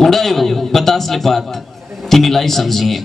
उडायो बतासले पात तिमीलाई सम्झिए।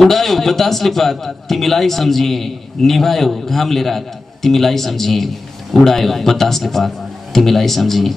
उडायो बतासले पात तिमीलाई सम्झिए। निभायो घामले रात तिमीलाई सम्झिए। उडायो बतासले पात तिमीलाई सम्झिए।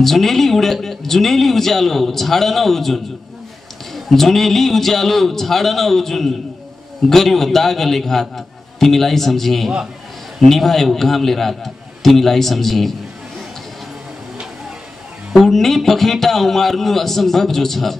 जुनेली उडा जुनेली उज्यालो छाड न उजुन। जुनेली उज्यालो छाड न उजुन। गर्यो दागले घात तिमीलाई सम्झिए। निभायो घामले रात तिमीलाई सम्झिए। उड्ने पखेटा उमार्नु असम्भव जो छ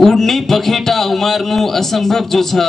उड्ने पखेटा उमार्नु असम्भव जो छ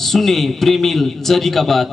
सुने प्रेमिल चरीका बात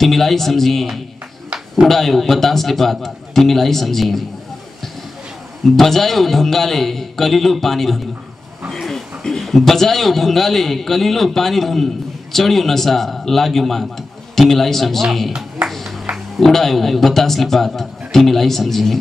तिमीलाई सम्झिए उडायो बतासले पात तिमीलाई सम्झिए बजायो ढुङ्गाले कलिलो पानी धुन बजायो ढुङ्गाले कलिलो पानी धुन चढ्यो नसा लाग्यो मात तिमीलाई सम्झिए उडायो बतासले पात तिमीलाई सम्झिए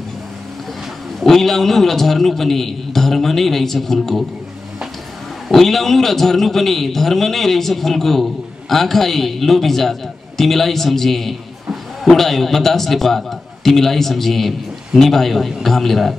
ओइलाउनु र झर्नु पनि धर्म नै रहेछ फुलको। ओइलाउनु र झर्नु पनि धर्म नै रहेछ फुलको। आँखाए लोभी जात तिमीलाई सम्झिए। उडायो बतासले पात तिमीलाई सम्झिए। निभायो घामले रात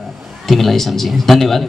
तिमीलाई सम्झिए। धन्यवाद।